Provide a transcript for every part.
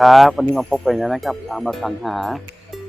ครับ วันนี้มาพบกันแล้วนะครับตามมาสังหา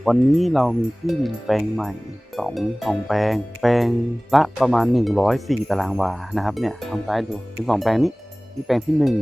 วันนี้เรามีที่ดินแปลงใหม่สองสองแปลง แปลงละประมาณ 104 ตารางวานะครับเนี่ยทางซ้ายดูเป็นสองแปลงนี้นี่แปลงที่หนึ่ง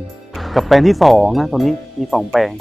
กับแปลงที่สองนะตัวนี้มีสองแปลง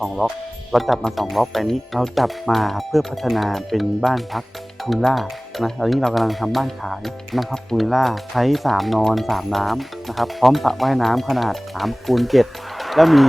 สองล็อก เราจับมาสองล็อกแปลงนี้เราจับมาเพื่อพัฒนาเป็นบ้านพักพูล่านะตอนนี้เรากำลังทำบ้านขายบ้านพักพูลล่า ใช้ 3 นอน 3 น้ำนะครับ พร้อมสระว่ายน้ำขนาด3คูณ7แล้วมี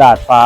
ดาดฟ้า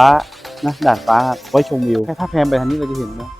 นะดาดฟ้าไว้ชมวิวแค่ถ้าแพนไปทางนี้เราจะเห็นนะ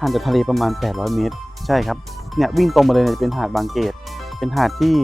ห่างจากทะเลประมาณ 800 เมตร ใช่ครับเนี่ยวิ่งตรงมาเลยเนี่ยเป็นหาดบางเกต เป็นหาดที่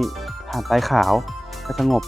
หาดทรายขาวและสงบ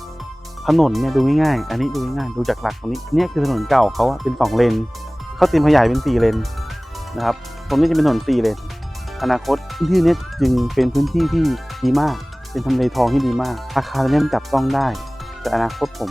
ถนนเนี่ยดูง่ายๆอันนี้ดูง่ายๆดูจากหลักตรงนี้เนี่ยคือถนนเก่าเขาเป็นสองเลนเขาเตรียมขยายเป็นสี่เลนนะครับตรงนี้จะเป็นถนนสี่เลนอนาคตพื้นที่นี้จึงเป็นพื้นที่ที่ดีมาก เป็นทำเลทองที่ดีมาก ราคาเนี่ยมันจับต้องได้ แต่อนาคตผม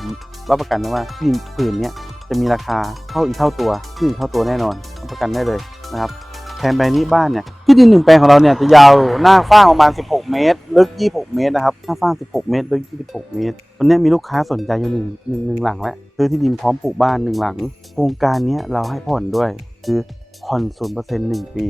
รับประกันนะว่าที่ดินผืนเนี้ย จะมีราคาเท่าอีกเท่าตัวที่อีกเท่าตัวแน่นอนรับประกันได้เลยนะครับแผนแปลงนี้บ้านเนี่ยที่ดินหนึ่งแปลงของเราเนี่ยจะยาวหน้าฟ้างประมาณ 16 เมตร ลึก 26 เมตรนะครับหน้าฟ้าง 16 เมตรลึก 26 เมตรวันนี้มีลูกค้าสนใจอยู่หนึ่งหนึ่งหนึ่งหลังแล้วซื้อที่ดินพร้อมปลูกบ้านหนึ่งหลัง โครงการนี้เราให้ผ่อนด้วย คือผ่อนศูนย์เปอร์เซ็นต์หนึ่งปี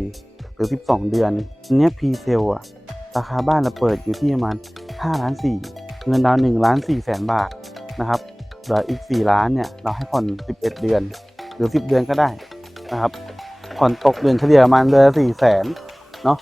หรือ 12 เดือนอันนี้พรีเซลอะราคาบ้านเราเปิดอยู่ที่ประมาณ5ล้าน4เงินดาวน์1ล้าน4แสนบาท นะครับเหลืออีก 4 ล้านเนี่ยเราให้ผ่อน 11 เดือน หรือ 10 เดือนก็ได้นะครับ ผ่อนตกเดือนเฉลี่ยประมาณเดือนละสี่แสนเนาะ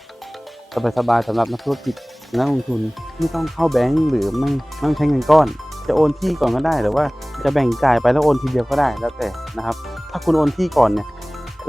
สบายสบายๆสำหรับนักธุรกิจนักลงทุนไม่ต้องเข้าแบงก์หรือไม่ไม่ต้องใช้เงินก้อน จะโอนที่ก่อนก็ได้หรือว่าจะแบ่งจ่ายไปแล้วโอนทีเดียวก็ได้แล้วแต่นะครับ ถ้าคุณโอนที่ก่อนเนี่ย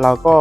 เราก็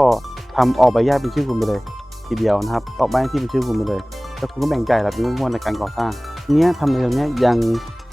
ทำออกใบญาตเป็นชื่อคุณไปเลย ทีเดียวนะครับ ออกใบที่เป็นชื่อคุณไปเลย แล้วคุณก็แบ่งจ่ายรับเป็นงวดในการก่อสร้างเนี้ยทำในตรงเนี้ยยัง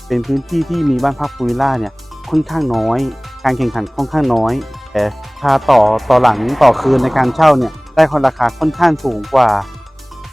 เป็นพื้นที่ที่มีบ้านพักพูลวิลล่าเนี่ยค่อนข้างน้อย การแข่งขันค่อนข้างน้อย แต่ค่าต่อต่อหลังต่อคืนในการเช่าเนี่ยได้คนราคาค่อนข้างสูงกว่า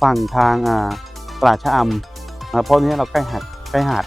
ฝั่งทางอ่าตลาดชะอำนะเพราะนี้เราใกล้หาดใกล้หาด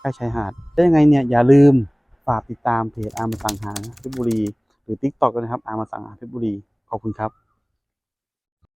ใกล้ชายหาดได้ยังไงเนี่ยอย่าลืมฝากติดตามเพจอาร์มาสังหาเพชรบุรี หรือ TikTok ด้วยนะครับอาร์มาสังหาเพชรบุรีขอบคุณครับ